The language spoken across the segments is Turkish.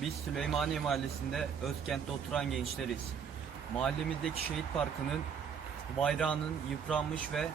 Biz Süleymaniye Mahallesi'nde Özkent'te oturan gençleriz. Mahallemizdeki şehit parkının bayrağının yıpranmış ve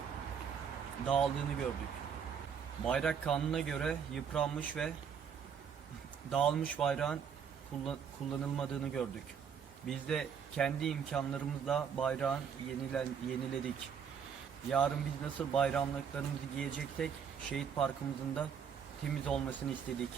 dağıldığını gördük. Bayrak kanuna göre yıpranmış ve dağılmış bayrağın kullan- kullanılmadığını gördük. Biz de kendi imkanlarımızla bayrağın yenilen, yeniledik. Yarın biz nasıl bayramlıklarımızı giyeceksek şehit parkımızın da temiz olmasını istedik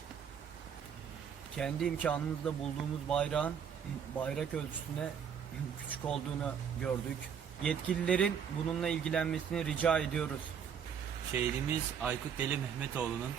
kendi imkanımızda bulduğumuz bayrağın bayrak ölçüsüne küçük olduğunu gördük. Yetkililerin bununla ilgilenmesini rica ediyoruz. Şehidimiz Aykut Deli Mehmetoğlu'nun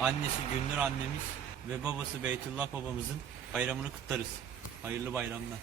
annesi Gündür annemiz ve babası Beytullah babamızın bayramını kutlarız. Hayırlı bayramlar.